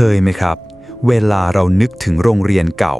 เคยไหมครับ เวลาเรานึกถึงโรงเรียนเก่า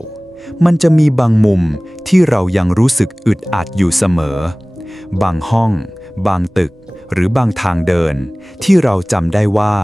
มันจะมีบางมุมที่เรายังรู้สึกอึดอัดอยู่เสมอ บางห้อง บางตึก หรือบางทางเดิน ที่เราจำได้ว่า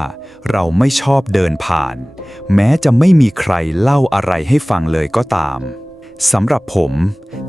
เราไม่ชอบเดินผ่าน แม้จะไม่มีใครเล่าอะไรให้ฟังเลยก็ตามสำหรับผม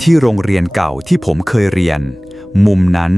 ที่โรงเรียนเก่าที่ผมเคยเรียน มุมนั้น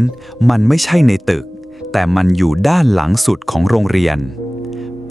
มันไม่ใช่ในตึก แต่มันอยู่ด้านหลังสุดของโรงเรียน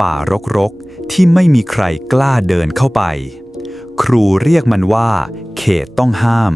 ป่ารก ที่ไม่มีใครกล้าเดินเข้าไป ครูเรียกมันว่า เขตต้องห้าม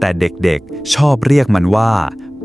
แต่เด็กๆชอบเรียกมันว่า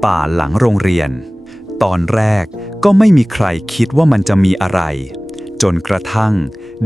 ป่าหลังโรงเรียน ตอนแรกก็ไม่มีใครคิดว่ามันจะมีอะไร จนกระทั่ง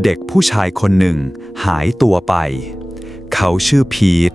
เด็กผู้ชายคนหนึ่งหายตัวไป เขาชื่อพีท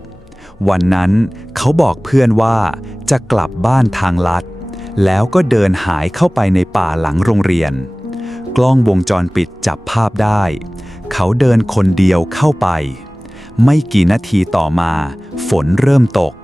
วันนั้นเขาบอกเพื่อนว่าจะกลับบ้านทางลัด แล้วก็เดินหายเข้าไปในป่าหลังโรงเรียน กล้องวงจรปิดจับภาพได้ เขาเดินคนเดียวเข้าไป ไม่กี่นาทีต่อมา ฝนเริ่มตก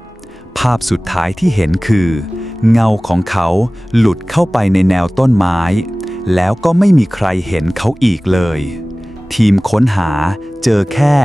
ภาพสุดท้ายที่เห็นคือ เงาของเขาหลุดเข้าไปในแนวต้นไม้ แล้วก็ไม่มีใครเห็นเขาอีกเลย ทีมค้นหาเจอแค่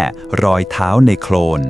รอยเท้าในโคลน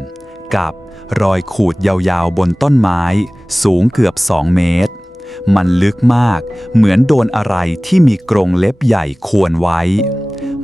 กับรอยขูดยาวๆบนต้นไม้ สูงเกือบ 2 เมตร มันลึกมาก เหมือนโดนอะไรที่มีกรงเล็บใหญ่ควรไว้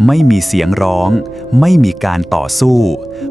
ไม่มีเสียงร้อง ไม่มีการต่อสู้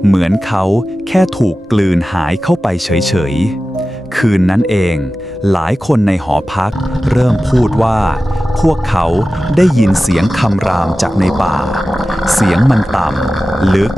เหมือนเขาแค่ถูกกลืนหายเข้าไปเฉยๆ คืนนั้นเอง หลายคนในหอพักเริ่มพูดว่า พวกเขาได้ยินเสียงคำรามจากในป่า เสียงมันต่ำลึก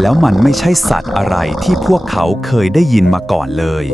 แล้วมันไม่ใช่สัตว์อะไรที่พวกเขาเคยได้ยินมาก่อนเลย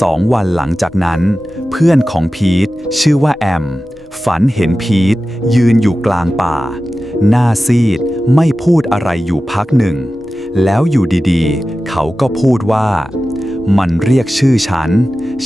สองวันหลังจากนั้น เพื่อนของพีทชื่อว่าแอม ฝันเห็นพีทยืนอยู่กลางป่า หน้าซีดไม่พูดอะไรอยู่พักหนึ่ง แล้วอยู่ดีๆ เขาก็พูดว่า มันเรียกชื่อฉัน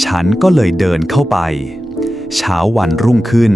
ฉันก็เลยเดินเข้าไป เช้าวันรุ่งขึ้น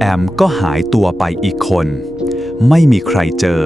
แอมก็หายตัวไปอีกคน ไม่มีใครเจอ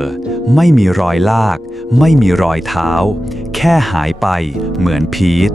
ไม่มีรอยลาก ไม่มีรอยเท้า แค่หายไปเหมือนพีท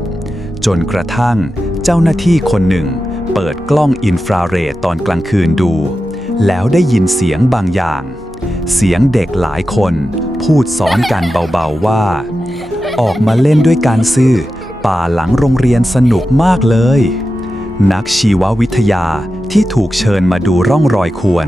จนกระทั่งเจ้าหน้าที่คนหนึ่ง เปิดกล้องอินฟราเรดตอนกลางคืนดู แล้วได้ยินเสียงบางอย่าง เสียงเด็กหลายคน พูดซ้อนกันเบาๆว่า ออกมาเล่นด้วยกันซื่อป่าหลังโรงเรียนสนุกมากเลย นักชีววิทยาที่ถูกเชิญมาดูร่องรอยควร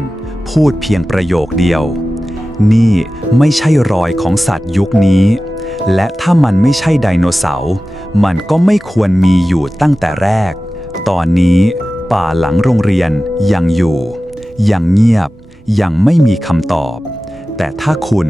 พูดเพียงประโยคเดียว นี่ไม่ใช่รอยของสัตว์ยุคนี้ และถ้ามันไม่ใช่ไดโนเสาร์ มันก็ไม่ควรมีอยู่ตั้งแต่แรก ตอนนี้ป่าหลังโรงเรียนยังอยู่ ยังเงียบ ยังไม่มีคำตอบ แต่ถ้าคุณ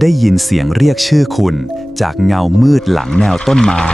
ได้ยินเสียงเรียกชื่อคุณ จากเงามืดหลังแนวต้นไม้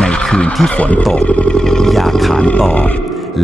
ในคืนที่ฝนตก อย่าขานตอบ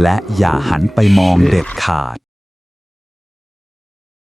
และอย่าหันไปมองเด็ดขาด